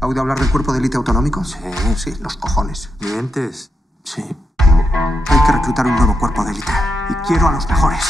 ¿Ha oído hablar del cuerpo de élite autonómico? Sí. Sí, los cojones. ¿Mientes? Sí. Hay que reclutar un nuevo cuerpo de élite. Y quiero a los mejores.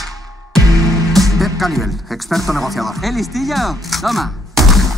Pep Canivel, experto negociador. ¿Eh, listillo? Toma.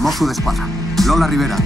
Mosu de Escuadra. Lola Rivera.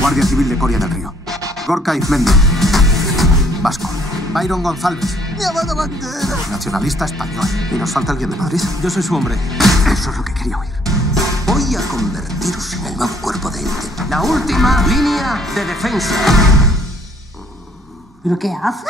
Guardia Civil de Coria del Río. Gorka Izmendi. Vasco. Byron González. Bandera. Nacionalista español. Y nos falta alguien de Madrid. Yo soy su hombre. Eso es lo que quería oír. La última línea de defensa. ¿Pero qué hace?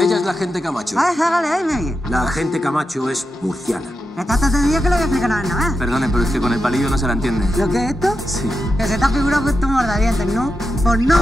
Ella es la gente Camacho. Va a dejar a leerme. La gente Camacho es murciana. De día que le voy a explicar nada más. Perdone, pero es que con el palillo no se la entiende. ¿Lo que es esto? Sí. Que se te ha figurado que tú mordavientes, ¿no? Pues no.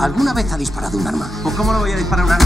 ¿Alguna vez ha disparado un arma? Pues ¿cómo lo voy a disparar una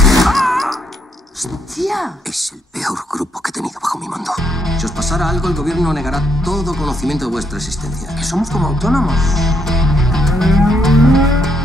Hostia. Es el peor grupo que he tenido bajo mi mando. Si os pasara algo, el gobierno negará todo conocimiento de vuestra existencia. Que somos como autónomos.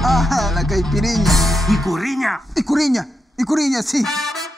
Ah, la caipiriña. ¡Y curriña! Y curiña. Y curiña, sí.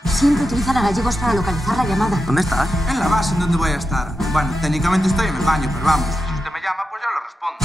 Siempre utilizan a gallegos para localizar la llamada. ¿Dónde estás? En la base, ¿en dónde voy a estar? Bueno, técnicamente estoy en el baño, pero vamos. Si usted me llama, pues yo le respondo.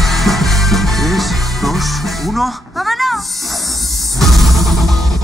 Tres, dos, uno. ¡Vámonos!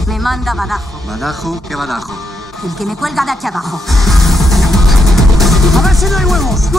Me manda Badajo, Badajo, ¿qué badajo? el que me cuelga de aquí abajo. A ver si no hay huevos.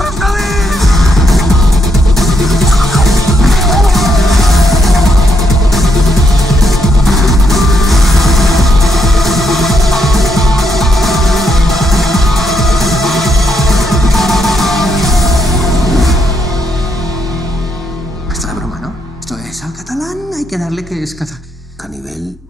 ¿no? Esto es al catalán, hay que darle que es catalán. Canivel.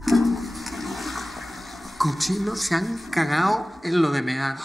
Cochinos se han cagado en lo de mear.